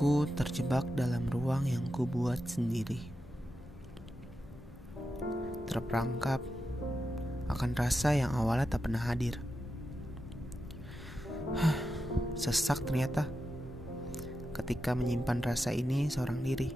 Aku terjebak dalam ruang yang kubuat sendiri. Terperangkap akan rasa yang awalnya tak pernah hadir. Sesak ternyata ketika menyimpan rasa ini seorang diri.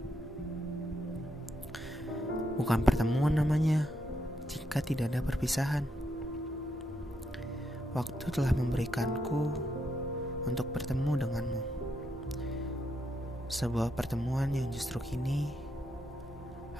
Bukan pertemuan namanya jika tidak ada perpisahan. Waktu telah memberikanku untuk bertemu denganmu. Sebuah pertemuan yang justru kini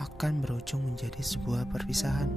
akan berujung menjadi sebuah perpisahan.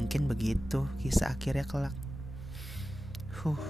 Mungkin begitu kisah akhirnya kelak. Huh.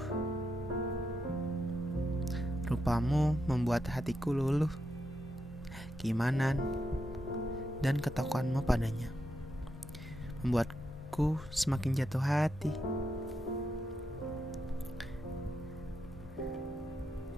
Rupamu membuat hatiku luluh. Gimana? Dan ketakuanmu padanya membuatku semakin jatuh hati.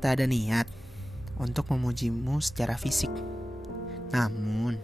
Tak ada niat untuk memujimu secara fisik. Namun,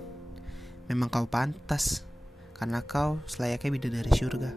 memang kau pantas karena kau selayaknya bidadari surga.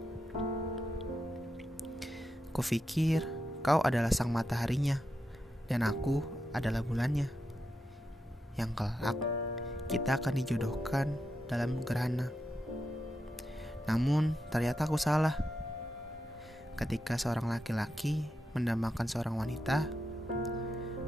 Kupikir kau adalah sang mataharinya dan aku adalah bulannya. Yang kelak kita akan dijodohkan dalam gerhana. Namun ternyata aku salah. Ketika seorang laki-laki mendambakan seorang wanita,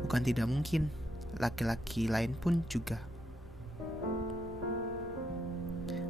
Bukan tidak mungkin, laki-laki lain pun juga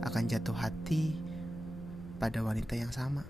akan jatuh hati pada wanita yang sama.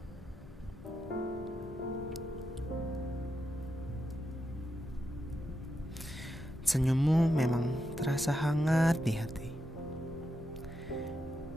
Senyummu memang terasa hangat di hati.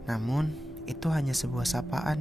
Namun, itu hanya sebuah sapaan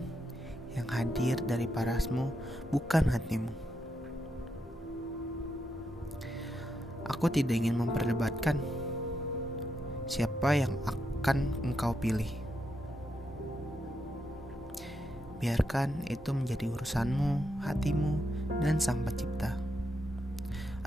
yang hadir dari parasmu, bukan hatimu. Aku tidak ingin memperdebatkan siapa yang akan engkau pilih. Biarkan itu menjadi urusanmu, hatimu, dan sang pencipta.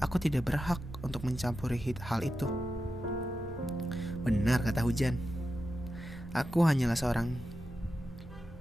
Aku tidak berhak untuk mencampuri hal itu. Benar kata hujan. Aku hanyalah seorang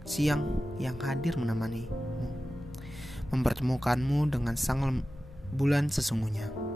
siang yang hadir menemanimu. Mempertemukanmu dengan sang bulan sesungguhnya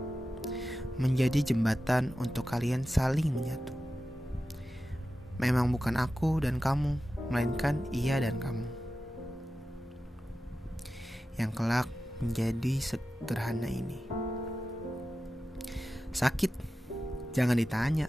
menjadi jembatan untuk kalian saling menyatu. Memang bukan aku dan kamu, melainkan ia dan kamu. Yang kelak menjadi sederhana ini. Sakit, jangan ditanya.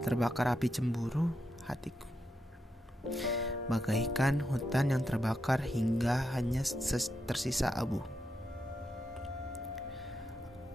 Terbakar api cemburu hatiku. Bagaikan hutan yang terbakar hingga hanya tersisa abu.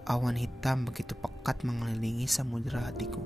Awan hitam begitu pekat mengelilingi samudera hatiku.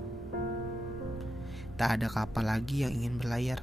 Tak ada kapal lagi yang ingin berlayar,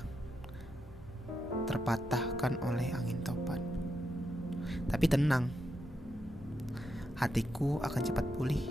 terpatahkan oleh angin topan. Tapi tenang, hatiku akan cepat pulih.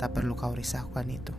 Tak perlu kau risahkan itu.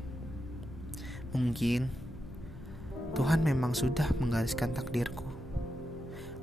Mungkin Tuhan memang sudah menggariskan takdirku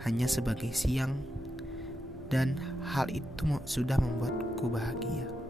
hanya sebagai siang dan hal itu sudah membuatku bahagia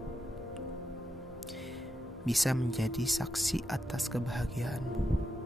bisa menjadi saksi atas kebahagiaanmu.